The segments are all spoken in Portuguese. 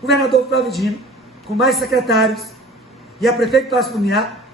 Governador Flávio Dino, com mais secretários, e a prefeita Paz Lumiar,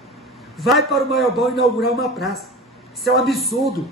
vai para o Maiobão inaugurar uma praça. Isso é um absurdo.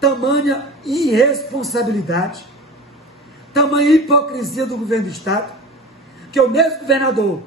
Tamanha irresponsabilidade, tamanha hipocrisia do governo do Estado, que o mesmo governador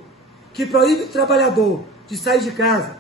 que proíbe o trabalhador de sair de casa,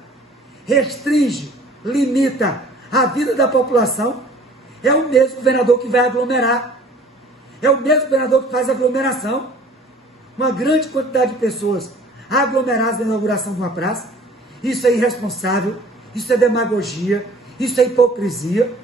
restringe, limita a vida da população, é o mesmo governador que vai aglomerar. É o mesmo governador que faz aglomeração. Uma grande quantidade de pessoas aglomeradas na inauguração de uma praça. Isso é irresponsável, isso é demagogia, isso é hipocrisia.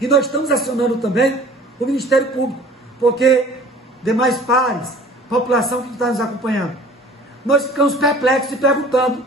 E nós estamos acionando também o Ministério Público, porque demais pares, população que está nos acompanhando, nós ficamos perplexos e perguntando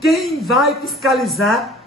quem vai fiscalizar,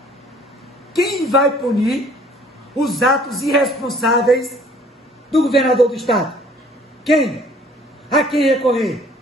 quem vai punir os atos irresponsáveis do governador do estado? Quem? A quem recorrer?